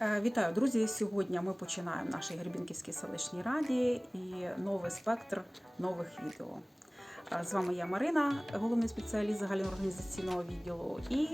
Е, Вітаю, друзі! Сьогодні ми починаємо в нашій Гребінківській селищній раді і новий спектр нових відео. Е, З вами я Марина, головний спеціаліст загальноорганізаційного відділу, і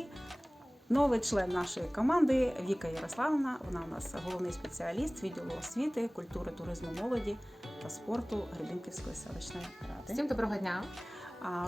новий член нашої команди Віка Ярославна. Вона у нас головний спеціаліст відділу освіти, культури, туризму, молоді та спорту Гребінківської селищної ради. Всім доброго дня.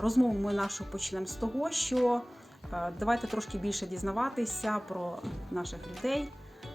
Розмову ми нашу почнемо з того, що е, давайте трошки більше дізнаватися про наших людей,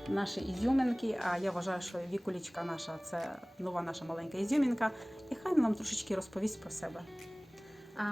наші ізюминки. А я вважаю, що вікулічка наша це нова наша маленька ізюмінка. І хай нам трошечки розповість про себе.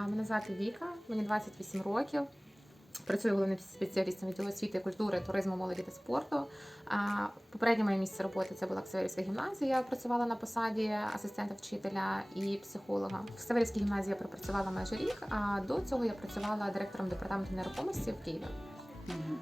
Мене звати Віка, мені 28 років. Працюю головним спеціалістом відділу освіти, культури, туризму, молоді та спорту. Попереднє моє місце роботи це була Ксаверівська гімназія. Я працювала на посаді асистента вчителя і психолога. В Ксаверівській гімназії я пропрацювала майже рік, а до цього я працювала директором департаменту нерухомості в Києві. Мгм.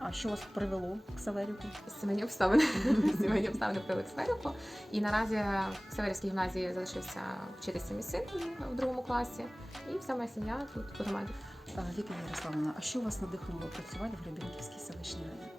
А що вас привело к Саверюку? Сімейні обставини. Сімейні обставини привели к Северівку. І наразі в Северівській гімназії залишився вчитися мій син в другому класі. І вся моя сім'я тут в громаді. Віка Ярославовна, а що вас надихнуло працювати в Гребінківській селищній раді?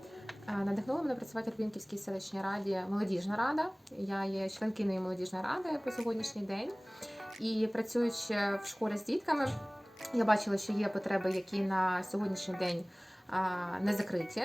Е, Надихнула мене працювати в Рівненківській селищній раді молодіжна рада. Я є членкиною молодіжної ради по сьогоднішній день. І працюючи в школі з дітками, я бачила, що є потреби, які на сьогоднішній день не закриті.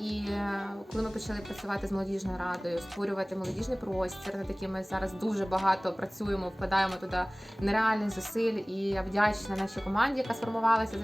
І е, коли ми почали працювати з молодіжною радою, створювати молодіжний простір, над яким ми зараз дуже багато працюємо, вкладаємо туди нереальних зусиль. І я вдячна нашій команді, яка сформувалася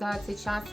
за, цей час.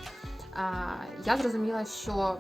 Я зрозуміла, що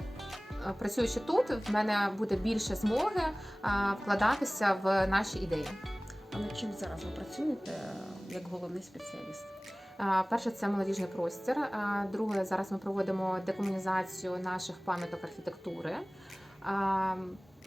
е, працюючи тут, в мене буде більше змоги вкладатися в наші ідеї. А над чим зараз ви працюєте е, як головний спеціаліст? А, Перше це молодіжний простір. Друге, зараз ми проводимо декомунізацію наших пам'яток архітектури.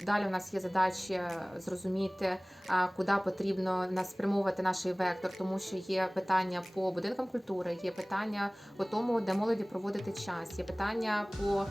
Далі у нас є задачі зрозуміти, куди потрібно нас спрямовувати наш вектор, тому що є питання по будинкам культури, є питання по тому, де молоді проводити час, є питання по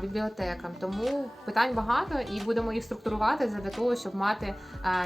бібліотекам. Тому питань багато і будемо їх структурувати для того, щоб мати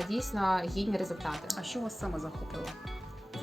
дійсно гідні результати. А що вас саме захопило?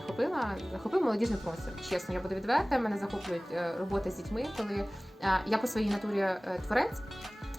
Захопила, захопив молодіжний простір. Чесно, я буду відверта. Мене захоплюють е, роботи з дітьми, коли е, я по своїй натурі е, творець.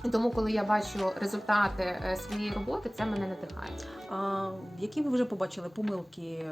І тому, коли я бачу результати своєї роботи, це мене надихає. А які ви вже побачили помилки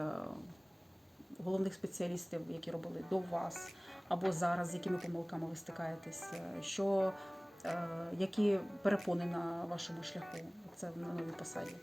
головних спеціалістів, які робили до вас, або зараз, з якими помилками ви стикаєтесь? Що, які перепони на вашому шляху? Це на новій посаді?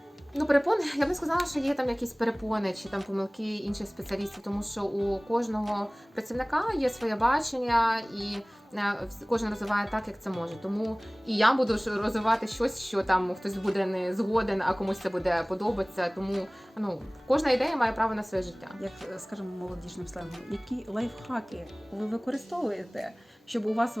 Ну, перепони, я б не сказала, що є там якісь перепони чи там помилки інших спеціалістів, тому що у кожного працівника є своє бачення, і е, кожен розвиває так, як це може. Тому і я буду розвивати щось, що там хтось буде не згоден, а комусь це буде подобатися. Тому ну кожна ідея має право на своє життя. Як е, скажімо молодіжним сленгом, які лайфхаки ви використовуєте, щоб у вас в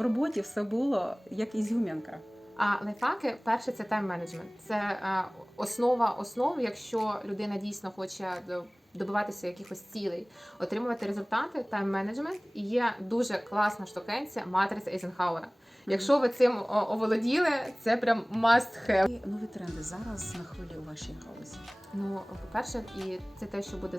роботі все було як ізюмінка? А лайфхаки, перше, це тайм-менеджмент. Це е, основа основ, якщо людина дійсно хоче до- добиватися якихось цілей, отримувати результати, тайм-менеджмент. І є дуже класна штукенція матриця Ейзенхауера. Якщо ви цим оволоділи, це прям must have. Нові тренди зараз на хвилі у вашій галузі? Ну, по-перше, і це те, що буде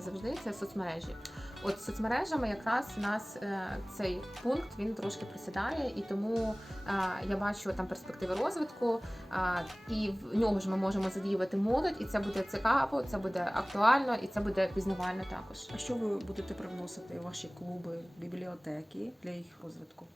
завжди, це соцмережі. От з соцмережами якраз у нас е, цей пункт він трошки присідає, і тому е, я бачу там перспективи розвитку, е, і в нього ж ми можемо задіювати молодь, і це буде цікаво, це буде актуально, і це буде пізнавально також. А що ви будете привносити ваші клуби, бібліотеки для їх розвитку?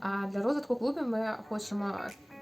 А для розвитку клубів ми хочемо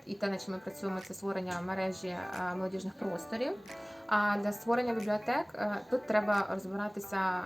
і те, над чим ми працюємо, це створення мережі е, молодіжних просторів. А для створення бібліотек е, тут треба розбиратися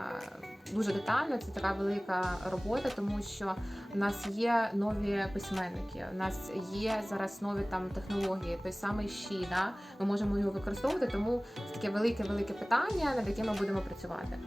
дуже детально. Це така велика робота, тому що в нас є нові письменники, у нас є зараз нові там технології, той самий щі, да? ми можемо його використовувати, тому це таке велике велике питання, над яким ми будемо працювати.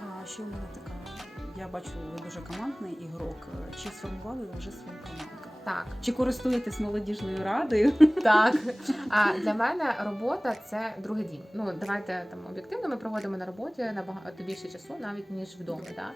А ще у мене така. Я бачу, ви дуже командний ігрок. Чи сформували ви вже свою команду? Так. Чи користуєтесь молодіжною радою? Так. А для мене робота це другий дім. Ну давайте там об'єктивно ми проводимо на роботі набагато більше часу, навіть ніж вдома. Да?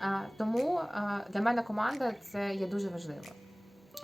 А, тому а, для мене команда це є дуже важливо.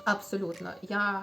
Абсолютно. Я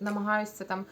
намагаюся там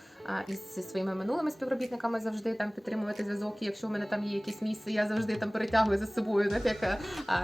із своїми минулими співробітниками завжди там підтримувати зв'язок. І якщо в мене там є якісь місце, я завжди там перетягую за собою, знаєте, як е,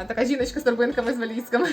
така жіночка з торбинками з валізками.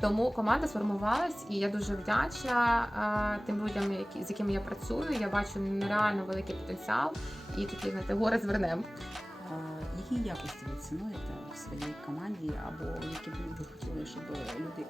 Тому команда сформувалась, і я дуже вдячна тим людям, які з якими я працюю. Я бачу нереально великий потенціал і такі знаєте, гори звернемо. Які якості ви цінуєте в своїй команді, або які б ви хотіли, щоб люди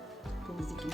були з якими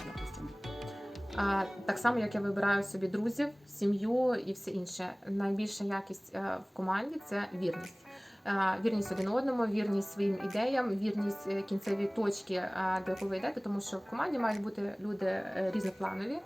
Так само, як я вибираю собі друзів, сім'ю і все інше. Найбільша якість е, в команді це вірність. Е, Вірність один одному, вірність своїм ідеям, вірність е, кінцевій точки, до якої ви йдете, тому що в команді мають бути люди різнопланові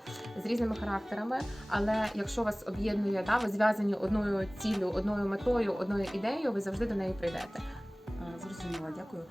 з різними характерами. Але якщо вас об'єднує, да, ви зв'язані одною ціллю, одною метою, одною ідеєю, ви завжди до неї прийдете. Зрозуміла, дякую.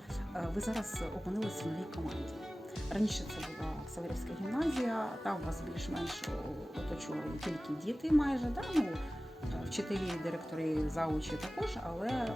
Ви зараз опинились в новій команді. Раніше це була Ксаверівська гімназія, там вас більш-менш оточували тільки діти майже, да? ну, вчителі, директори, заучі також, але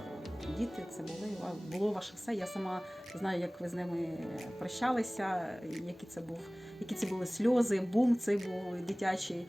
діти це були, було ваше все. Я сама знаю, як ви з ними прощалися, які це був, які це були сльози, бум цей був дитячий.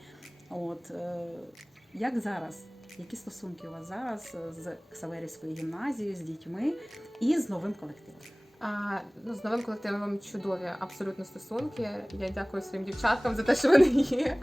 От, е, як зараз? Які стосунки у вас зараз з Ксаверівською гімназією, з дітьми і з новим колективом? Ну, з новим колективом чудові абсолютно стосунки. Я дякую своїм дівчаткам за те, що вони є.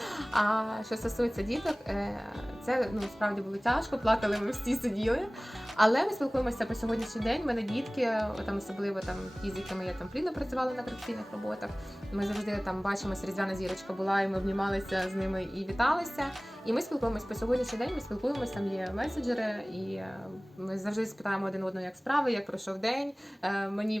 А що стосується діток, е, це ну справді було тяжко, плакали ми всі сиділи. Але ми спілкуємося по сьогоднішній день. У мене дітки, там особливо там ті, з якими я там плідно працювала на корекційних роботах. Ми завжди там бачимося, різдвяна зірочка була, і ми обнімалися з ними і віталися. І ми спілкуємося по сьогоднішній день. Ми спілкуємося, там є меседжери, і е, ми завжди спитаємо один одного, як справи, як пройшов день. Е, Мені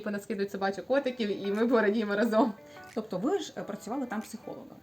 понаскидують собачок котиків, і ми порадіємо разом. Тобто ви ж е, працювали там психологом.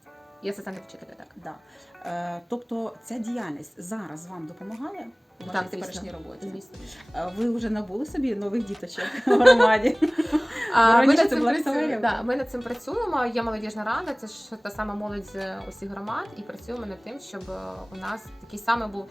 Я соціальна вчителя, так. Да. Е, тобто ця діяльність зараз вам допомагає у вашій теперішній роботі? Звісно. Ви вже набули собі нових діточок в громаді. Ми, раніше над це цим була працюємо, да, ми над цим працюємо. Є молодіжна рада, це ж та сама молодь з усіх громад, і працюємо над тим, щоб е, у нас такий самий був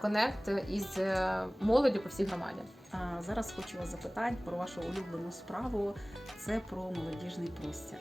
конект із е, молоддю по всій громаді. А зараз хочу вас запитати про вашу улюблену справу. Це про молодіжний простір.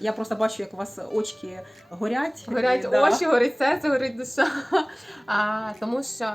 Я просто бачу, як у вас очки горять. Горять І, да. очі, горить серце, горить душа. А, тому що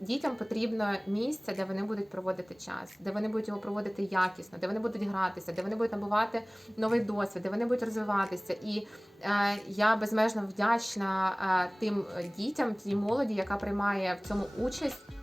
дітям потрібно місце, де вони будуть проводити час, де вони будуть його проводити якісно, де вони будуть гратися, де вони будуть набувати новий досвід, де вони будуть розвиватися. І е, я безмежно вдячна е, тим дітям, тій молоді, яка приймає в цьому участь.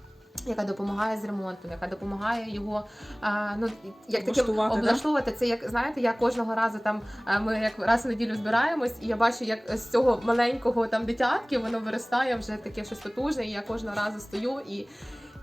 Яка допомагає з ремонтом, яка допомагає його а, ну як таке Облаштувати, да? Це як знаєте, я кожного разу там ми як раз в неділю збираємось, і я бачу, як з цього маленького там дитятки воно виростає вже таке щось потужне. І я кожного разу стою і.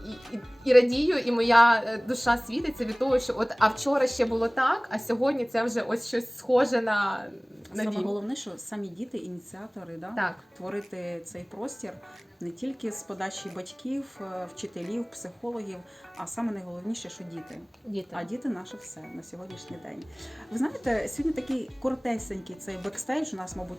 І, і, і радію, і моя е, душа світиться від того, що от а вчора ще було так, а сьогодні це вже ось щось схоже на, на Саме головне, що самі діти ініціатори, да? Так, творити цей простір не тільки з подачі батьків, е, вчителів, психологів, а саме найголовніше, що діти. діти. А діти наше все на сьогоднішній день. Ви знаєте, сьогодні такий коротесенький цей бекстейдж у нас, мабуть,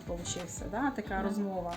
получився, да? така Да. розмова.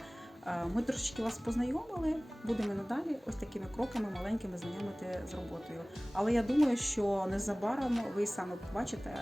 Е, Ми трошечки вас познайомили, будемо надалі ось такими кроками маленькими знайомити з роботою. Але я думаю, що незабаром ви саме побачите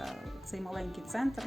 цей маленький центр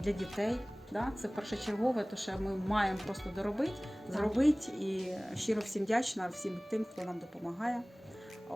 для дітей. Да? Це першочергове, то що ми маємо просто доробити, зробити. І щиро всім вдячна всім тим, хто нам допомагає.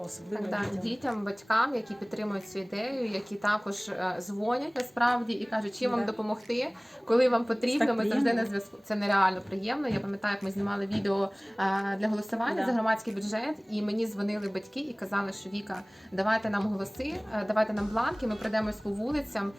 Особливо Так, да, дітям. дітям, батькам, які підтримують цю ідею, які також е, дзвонять насправді і кажуть, чим вам допомогти, коли вам потрібно. Так Ми завжди на зв'язку. Це нереально приємно. Я пам'ятаю, як ми знімали відео е, для голосування за громадський бюджет, і мені дзвонили батьки і казали, що Віка, давайте нам голоси, е, давайте нам бланки. Ми пройдемось по вулицям.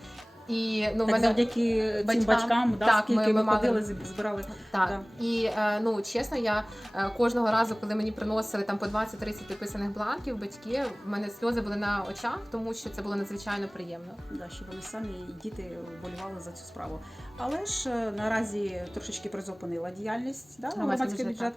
І ну Так, мене завдяки цим батькам, батькам, да, так, скільки ми- ми, ми мали- ходили, збирали. Так, Да. і е, ну чесно, я е, кожного разу, коли мені приносили там по 20-30 підписаних бланків, батьки в мене сльози були на очах, тому що це було надзвичайно приємно. Да, щоб вони самі діти вболівали за цю справу. Але ж е, наразі трошечки призупинила діяльність, да, Громадський бюджет, бюджет.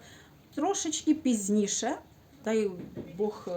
Трошечки пізніше, дай Бог,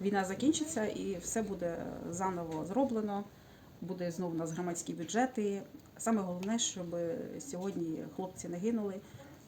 війна закінчиться і все буде заново зроблено. Буде знову у нас громадські бюджети. Саме головне, щоб сьогодні хлопці не гинули,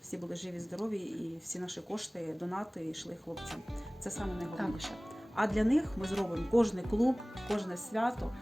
всі були живі, здорові, і всі наші кошти, донати йшли хлопцям. Це саме найголовніше. А для них ми зробимо кожний клуб, кожне свято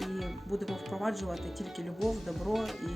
і будемо впроваджувати тільки любов, добро і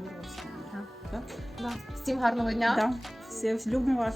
мир у всьому. так? Да. Всім гарного дня. Да. Всі любимо вас.